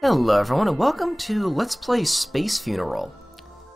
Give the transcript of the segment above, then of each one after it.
Hello everyone and welcome to Let's Play Space Funeral.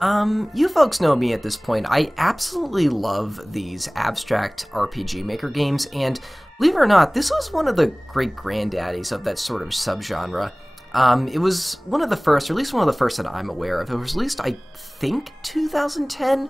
Um, you folks know me at this point. I absolutely love these abstract RPG Maker games, and believe it or not, this was one of the great granddaddies of that sort of subgenre. Um, it was one of the first, or at least one of the first that I'm aware of. It was released, I think, 2010?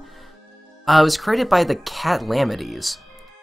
Uh, it was created by the Catamites.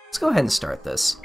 Let's go ahead and start this.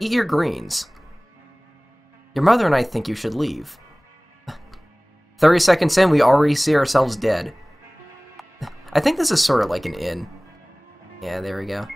Eat your greens. Your mother and I think you should leave. 30 seconds in, we already see ourselves dead. I think this is sort of like an inn. Yeah, there we go.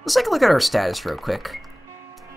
Let's take a look at our status real quick.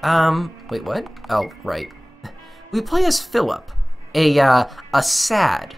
Um, wait, what? Oh, right. We play as Philip, a, uh, a sad.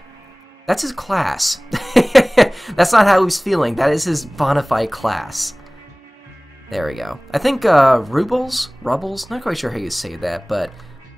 That's his class. That's not how he's feeling. That is his bona fide class. There we go. I think, uh, rubles? Rubbles? Not quite sure how you say that, but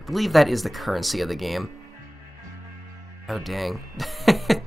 I believe that is the currency of the game. Oh, dang.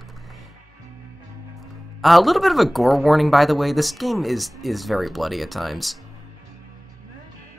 a little bit of a gore warning, by the way. This game is, is very bloody at times.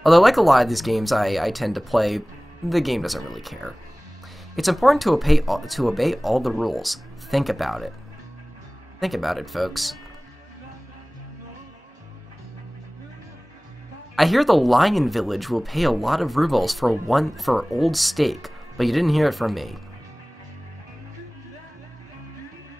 Although, like a lot of these games I, I tend to play, the game doesn't really care. It's important to obey, to obey all the rules. Think about it. Think about it, folks. I hear the Lion Village will pay a lot of rubles for one for old steak, but you didn't hear it from me.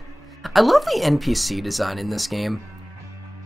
I love the NPC design in this game.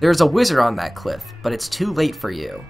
There's a wizard on that cliff, but it's too late for you.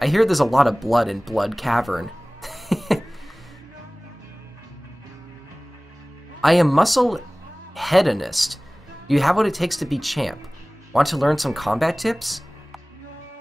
I hear there's a lot of blood in Blood Cavern. I am Muscle Hedonist. You have what it takes to be champ. Want to learn some combat tips?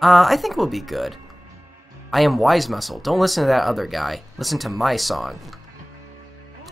Uh, I think we'll be good. I am Wise Muscle. Don't listen to that other guy. Listen to my song.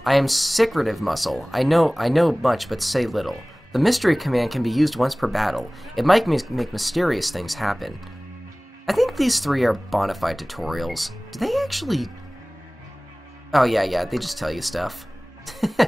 I am Secretive Muscle. I know I know much, but say little. The Mystery Command can be used once per battle. It might make mysterious things happen. I think these three are bona fide tutorials. Do they actually... Oh, yeah, yeah, they just tell you stuff.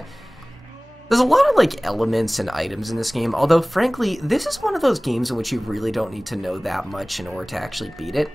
There's a lot of, like, elements and items in this game, although, frankly, this is one of those games in which you really don't need to know that much in order to actually beat it.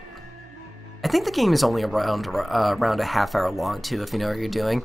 I think the game is only around, uh, around a half hour long, too, if you know what you're doing.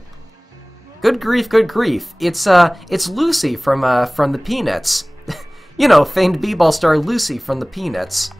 Good grief, good grief. It's, uh, it's Lucy from, uh, from the Peanuts. you know, famed b-ball star Lucy from the Peanuts.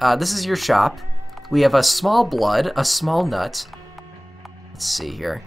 Uh, this is your shop. We have a small blood, a small nut. Let's see here.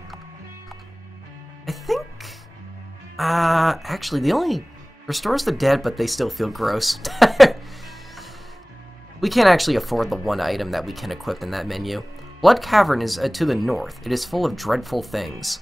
Uh, actually, the only... Restores the dead, but they still feel gross. we can't actually afford the one item that we can equip in that menu. Blood Cavern is uh, to the north. It is full of dreadful things.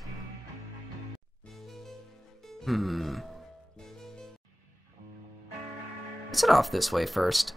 Hmm. Let's head off this way first.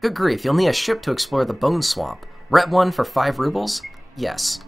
Good grief, you'll need a ship to explore the Bone Swamp. Rent one for five rubles? Yes.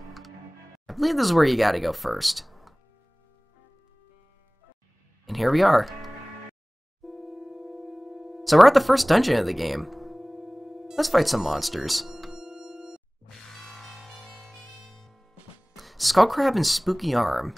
I believe this is where you gotta go first. And here we are. So we're at the first dungeon of the game. Let's fight some monsters. Skullcrab and Spooky Arm.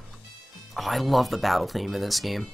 Oh, I love the battle theme in this game.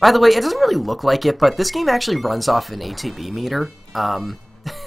By the way, it doesn't really look like it, but this game actually runs off an ATB meter. Um,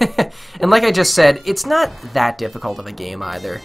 and like I just said, it's not that difficult of a game either.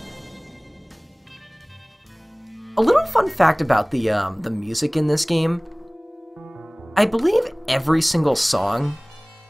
A little fun fact about the um, the music in this game. I believe every single song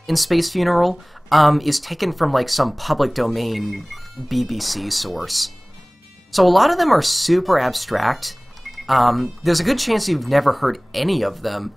in Space Funeral um, is taken from like some public domain BBC source. So a lot of them are super abstract. Um, there's a good chance you've never heard any of them.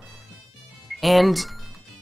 And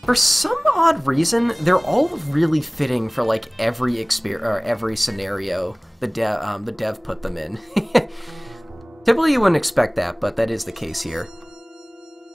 for some odd reason, they're all really fitting for like every experience or every scenario the dev um, the dev put them in. Typically, you wouldn't expect that, but that is the case here.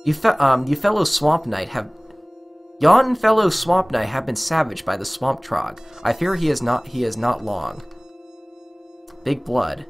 You, fe um, you fellow Swamp Knight have Yon fellow Swamp Knight have been savaged by the Swamp Trog. I fear he is not he is not long. Big blood.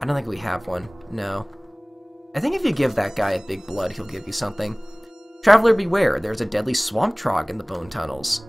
I don't think we have one. No. I think if you give that guy a big blood, he'll give you something. Traveler beware, there's a deadly swamp trog in the bone tunnels.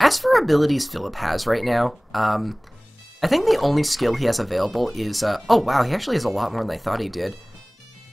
As for abilities Philip has right now, um, I think the only skill he has available is, uh, oh wow, he actually has a lot more than I thought he did.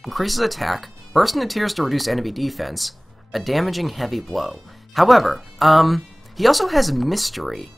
increases attack, burst into tears to reduce enemy defense, a damaging heavy blow. However, um, he also has mystery.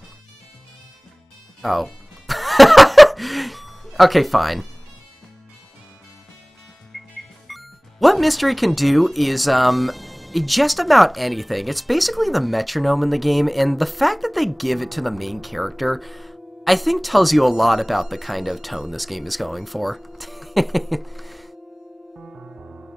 Oh. okay, fine. What mystery can do is, um, just about anything. It's basically the metronome in the game, and the fact that they give it to the main character, I think tells you a lot about the kind of tone this game is going for.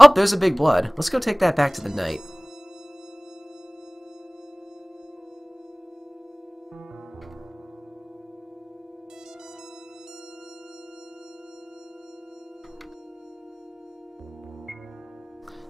oh, there's a big blood. Let's go take that back to the knight.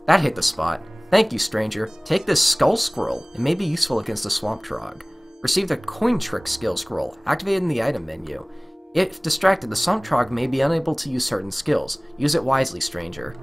That hit the spot. Thank you, stranger. Take this Skull Scroll. It may be useful against the Swamp Trog. Receive the Coin Trick skill scroll, activated in the item menu. If distracted, the Swamp Trog may be unable to use certain skills. Use it wisely, stranger.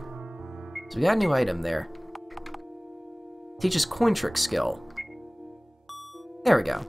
So we got a new item there. Teaches Coin Trick skill. There we go.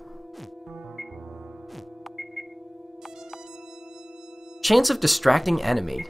Chance of distracting enemy.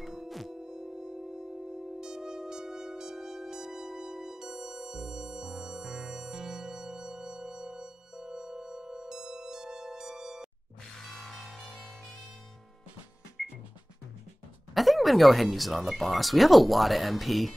Gonna go ahead and use it on the boss. We have a lot of MP,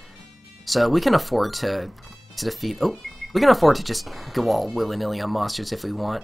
so we can afford to to defeat. Oh, we can afford to just go all willy nilly on monsters if we want.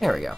There we go.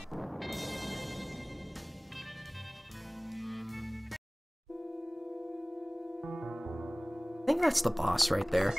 I think that's the boss right there.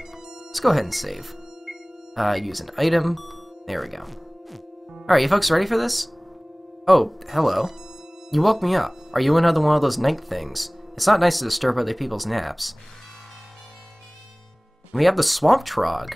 Let's go ahead and save. Uh, use an item. There we go. Alright, you folks ready for this? Oh, hello. You woke me up. Are you another one of those night things? It's not nice to disturb other people's naps. We have the Swamp Trog.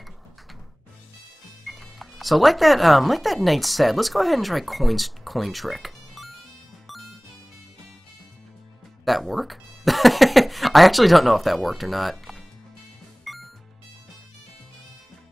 So like that, um, like that knight said, let's go ahead and try coin, coin trick. That work? I actually don't know if that worked or not.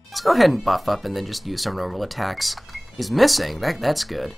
Let's go ahead and buff up and then just use some normal attacks. He's missing. That That's good.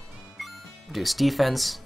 Reduce defense.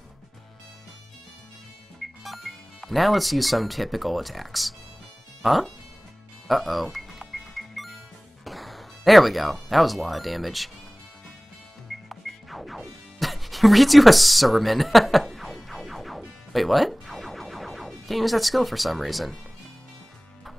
Now let's use some typical attacks. Huh? Uh-oh. There we go. That was a lot of damage. he reads you a sermon. Wait, what? Can't use that skill for some reason.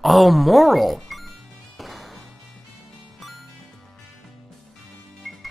Oh, moral!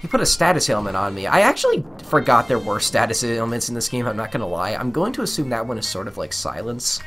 He put a status ailment on me. I actually forgot there were status ailments in this game, I'm not gonna lie. I'm going to assume that one is sort of like silence.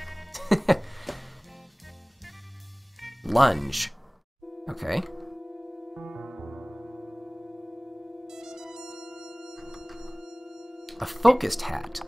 Lunge. Okay. A focused hat.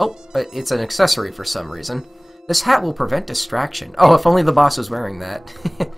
Oh, it's an accessory for some reason. This hat will prevent distraction. Oh, if only the boss was wearing that.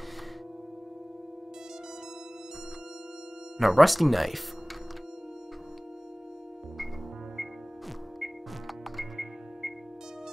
and a rusty knife.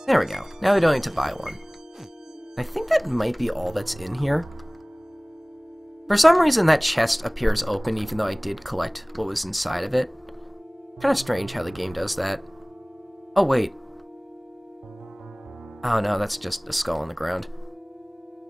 There we go. Now we don't need to buy one. I think that might be all that's in here. For some reason that chest appears open even though I did collect what was inside of it. Kind of strange how the game does that. Oh wait. Oh no, that's just a skull on the ground.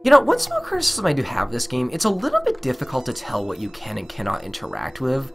You know, one small criticism I do have this game, it's a little bit difficult to tell what you can and cannot interact with.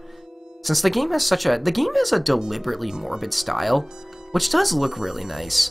Since the game has such a... The game has a deliberately morbid style, which does look really nice.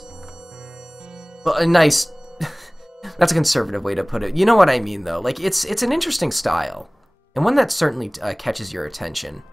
Well, a nice... that's a conservative way to put it. You know what I mean, though. Like, it's, it's an interesting style, and one that certainly uh, catches your attention.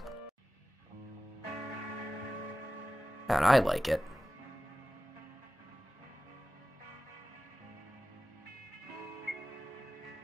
And I like it.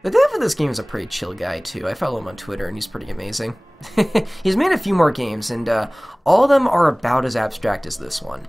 The dev of this game is a pretty chill guy, too. I follow him on Twitter, and he's pretty amazing. he's made a few more games, and uh, all of them are about as abstract as this one.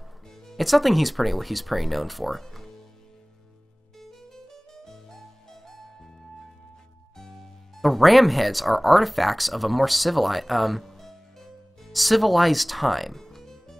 It's something he's pretty he's pretty known for. The ram heads are artifacts of a more civilized, um, civilized time.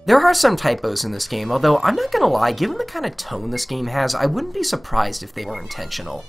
There are some typos in this game, although I'm not gonna lie, given the kind of tone this game has, I wouldn't be surprised if they were intentional.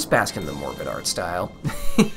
Just bask in the morbid art style. you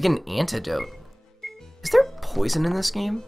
get an antidote. Is there poison in this game?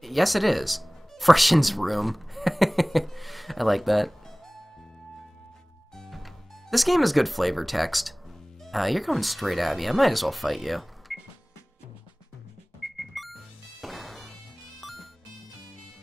Yes, it is. Freshens room. I like that. This game has good flavor text. Uh, you're going straight at me. I might as well fight you.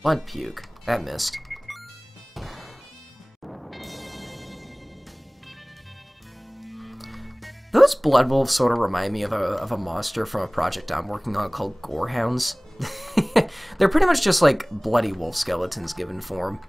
Blood puke. That missed. Those blood wolves sort of remind me of a, of a monster from a project I'm working on called Gorehounds. They're pretty much just like bloody wolf skeletons given form.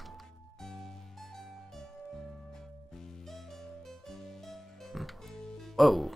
Hmm. Whoa.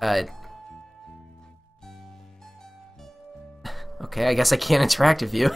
Uh. Okay, I guess I can't interact with you.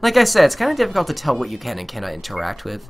like I said, it's kind of difficult to tell what you can and cannot interact with.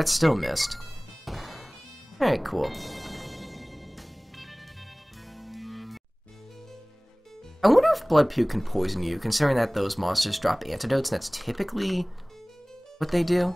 That's still missed. Alright, cool. I wonder if blood puke can poison you, considering that those monsters drop antidotes, and that's typically what they do.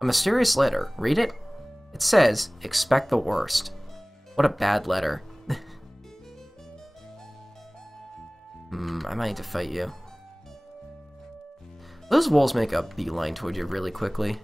A mysterious letter. Read it? It says, expect the worst. What a bad letter. hmm, I might need to fight you. Those wolves make a beeline toward you really quickly.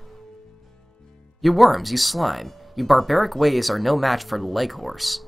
You worms, you slime, you barbaric ways are no match for the leg horse.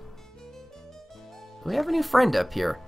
We have a new friend up here.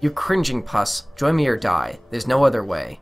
You cringing pus, join me or die. There's no other way.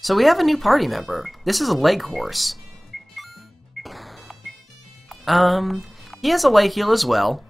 So we have a new party member. This is a Leghorse. Um, he has a light heal as well,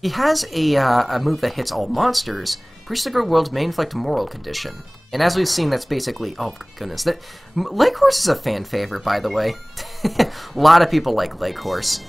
he has a, uh, a move that hits all monsters, Priestler World's may inflict moral condition. And as we've seen, that's basically... Oh, goodness. That, leg Horse is a fan favorite, by the way. a lot of people like Leg Horse.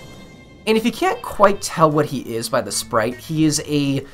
And if you can't quite tell what he is by the sprite, he is a...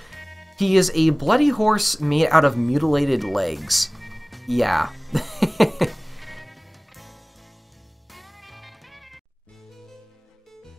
He is a bloody horse made out of mutilated legs. Yeah.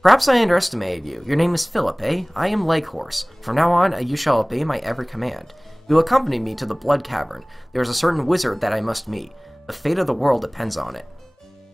Perhaps I underestimated you. Your name is Philip, eh? I am Leghorse. From now on, you shall obey my every command. You accompany me to the Blood Cavern. There is a certain wizard that I must meet. The fate of the world depends on it.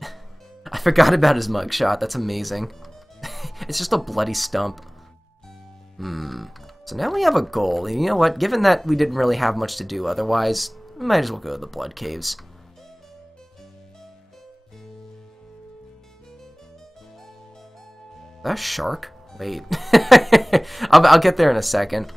I forgot about his mugshot. That's amazing. it's just a bloody stump. Hmm. So now we have a goal. And you know what? Given that we didn't really have much to do otherwise, we might as well go to the Blood Caves. that a shark? Wait. I'll, I'll get there in a second.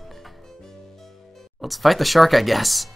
Let's fight the shark, I guess.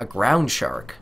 A ground shark.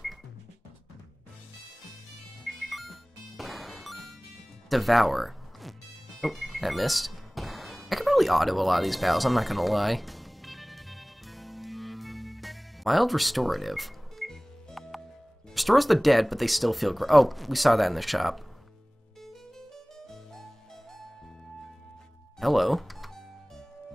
Devour. Oh, that missed. I could probably auto a lot of these battles, I'm not gonna lie. Mild Restorative. Restores the dead, but they still feel... Oh, we saw that in the shop. Hello.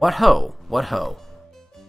What ho? What ho?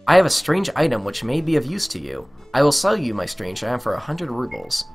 I have a strange item which may be of use to you. I will sell you my strange item for a hundred rubles.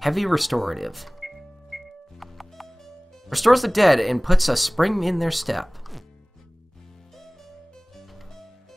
Heavy restorative. Restores the dead and puts a spring in their step.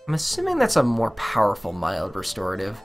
I'm assuming that's a more powerful mild restorative.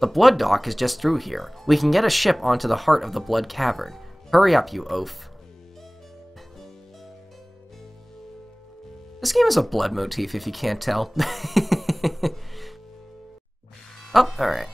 The Blood Dock is just through here. We can get a ship onto the heart of the Blood Cavern. Hurry up, you oaf. This game is a blood motif, if you can't tell. oh, alright.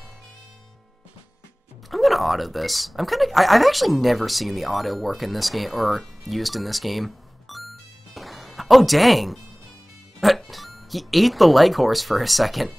I'm gonna auto this. I'm kind of. I've actually never seen the auto work in this game, or used in this game. Oh, dang! he ate the leg horse for a second.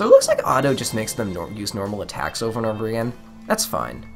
So it looks like auto just makes them nor use normal attacks over and over again. That's fine.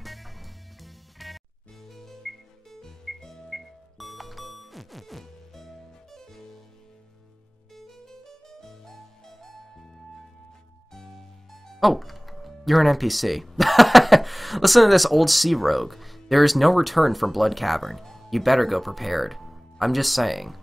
Oh, you're an NPC. Listen to this old sea rogue. There is no return from Blood Cavern. You better go prepared. I'm just saying.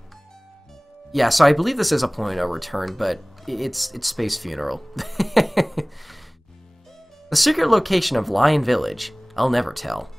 Yeah, so I believe this is a point of return, but it's it's Space Funeral. The secret location of Lion Village. I'll never tell.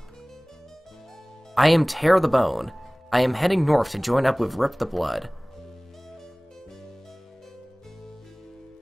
I am Tear the Bone. I am heading north to join up with Rip the Blood.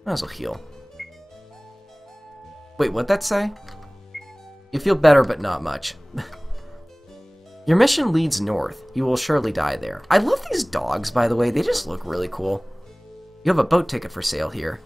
Might as well heal. Wait, what'd that say? You feel better, but not much. Your mission leads north. You will surely die there. I love these dogs, by the way. They just look really cool. You have a boat ticket for sale here.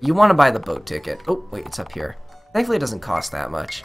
You want to buy the boat ticket. Oh, wait, it's up here. Thankfully, it doesn't cost that much.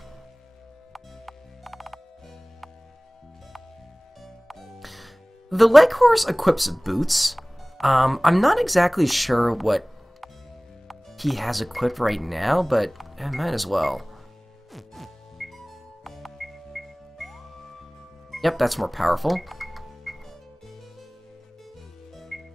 The leg horse equips boots. Um, I'm not exactly sure what he has equipped right now, but I might as well. Yep, that's more powerful.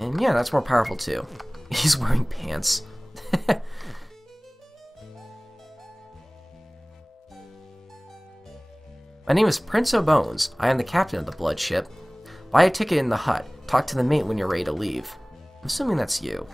And yeah, that's more powerful too. He's wearing pants. My name is Prince O'Bones. I am the captain of the Blood Ship. Buy a ticket in the hut. Talk to the mate when you're ready to leave. I'm assuming that's you.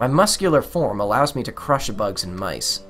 My muscular form allows me to crush bugs and mice.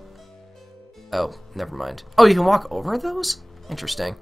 Oh, never mind. Oh, you can walk over those? Interesting.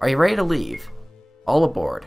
Are you ready to leave? All aboard.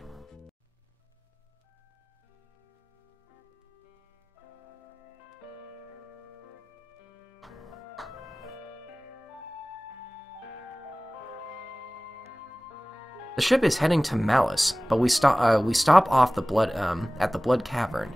The ship is heading to Malice, but we stop uh, we stop off the blood um, at the Blood Cavern.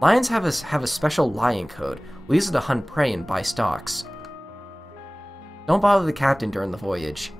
Lions have a have a special lion code. We use it to hunt prey and buy stocks. Don't bother the captain during the voyage.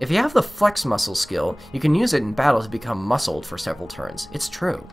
If you have the flex muscle skill, you can use it in battle to become muscled for several turns. It's true.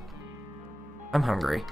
I'm hungry.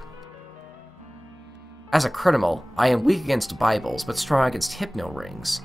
As a criminal, I am weak against Bibles, but strong against hypno rings.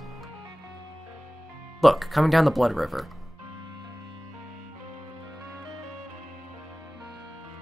Look, coming down the Blood River.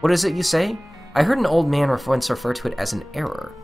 What is it you say? I heard an old man once refer to it as an error.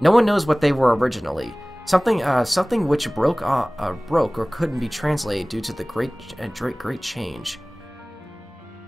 No one knows what they were originally. Something, uh, something which broke, uh, uh, broke or couldn't be translated due to the great, uh, great, change.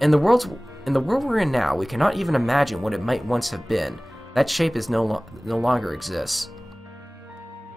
In the world's, in the world we're in now, we cannot even imagine what it might once have been. That shape is no, lo no longer exists.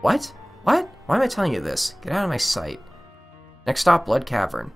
What? What? Why am I telling you this? Get out of my sight. Next stop, Blood Cavern.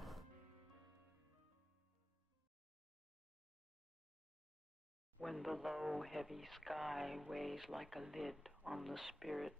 Like a lid on the spirit,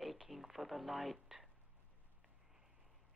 aching for the light,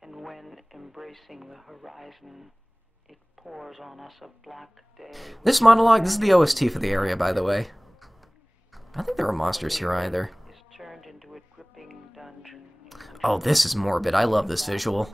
and when, embracing the horizon, it pours on us a black day. This monologue, this is the OST for the area, by the way. I don't think there are monsters here either. Is turned into a gripping dungeon. in which Oh, this is morbid. I love this visual.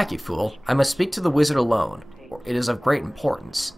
Back, you fool. I must speak to the wizard alone. or It is of great importance.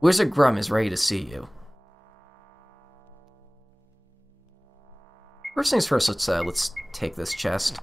Wizard Grum is ready to see you. First things first, let's uh, let's take this chest.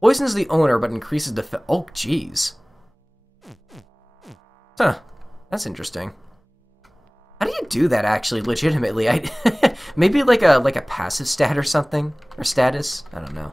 Poisons the owner, but increases the. Oh, jeez. Huh. That's interesting. How do you do that actually legitimately? I maybe like a like a passive stat or something or status. I don't know.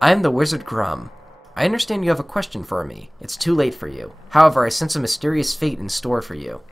I am the Wizard Grum. I understand you have a question for me. It's too late for you. However, I sense a mysterious fate in store for you.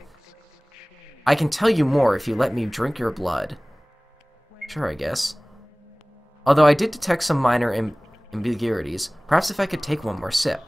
I can tell you more if you let me drink your blood. Sure, I guess. Although I did detect some minor ambiguities, perhaps if I could take one more sip.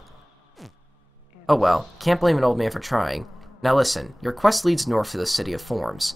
Oh well, can't blame an old man for trying. Now listen, your quest leads north to the City of Forms.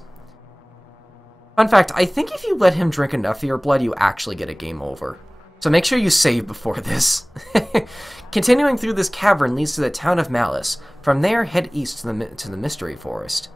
Fun fact, I think if you let him drink enough of your blood, you actually get a game over. So make sure you save before this. Continuing through this cavern leads to the town of Malice. From there, head east to the, to the Mystery Forest.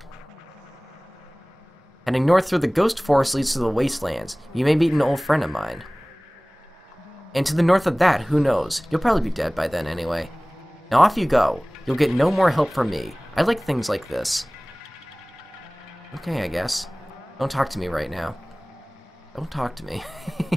Heading north through the Ghost Forest leads to the Wastelands. You may meet an old friend of mine. And to the north of that, who knows? You'll probably be dead by then anyway. Now off you go. You'll get no more help from me. I like things like this. Okay, I guess. Don't talk to me right now. Don't talk to me.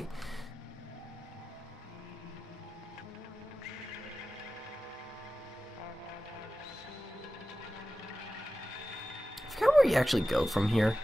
I forgot where you actually go from here.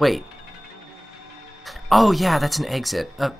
Wait, Oh yeah, that's an exit. Uh,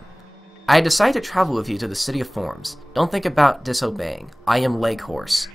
I decide to travel with you to the City of Forms. Don't think about disobeying. I am Leghorse.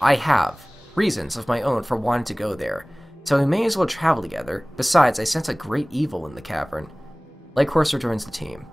I have reasons of my own for wanting to go there, so we may as well travel together. Besides, I sense a great evil in the cavern. Leghorse rejoins the team.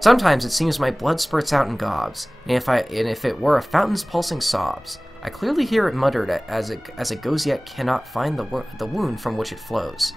Sometimes it seems my blood spurts out in gobs, and if I and if it were a fountain's pulsing sobs, I clearly hear it muttered as it as it goes yet cannot find the wo the wound from which it flows.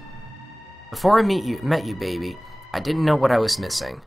Before I meet you, met you, baby, I didn't know what I was missing.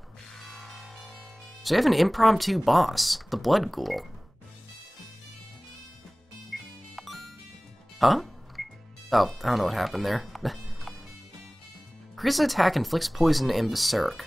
So you have an impromptu boss, the Blood Ghoul. Huh? Oh, I don't know what happened there. Increase attack inflicts poison and berserk.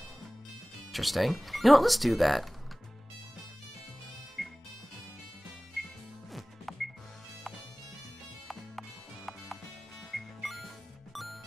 Interesting. You know what, let's do that.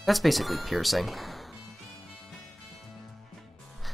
That's basically piercing.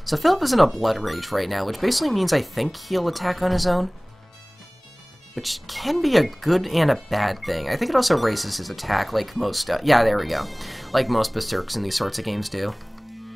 So Philip is in a blood rage right now, which basically means I think he'll attack on his own. Which can be a good and a bad thing. I think it also raises his attack like most... Uh, yeah, there we go. Like most Berserks in these sorts of games do.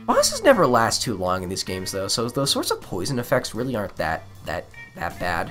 Bosses never last too long in these games, though, so those sorts of poison effects really aren't that, that, that bad.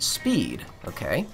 Speed, okay.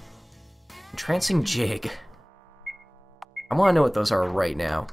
Entrancing Jig. I want to know what those are right now.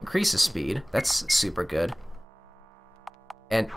Increases speed. That's super good. And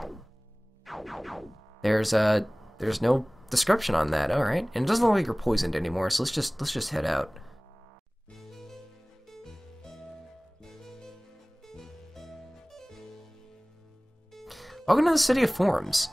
there's a uh, there's no description on that. All right, and it doesn't look like you're poisoned anymore. So let's just let's just head out. Welcome to the City of Forms.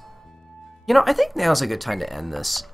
You know, I think now's a good time to end this.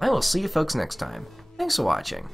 I will see you folks next time. Thanks for watching.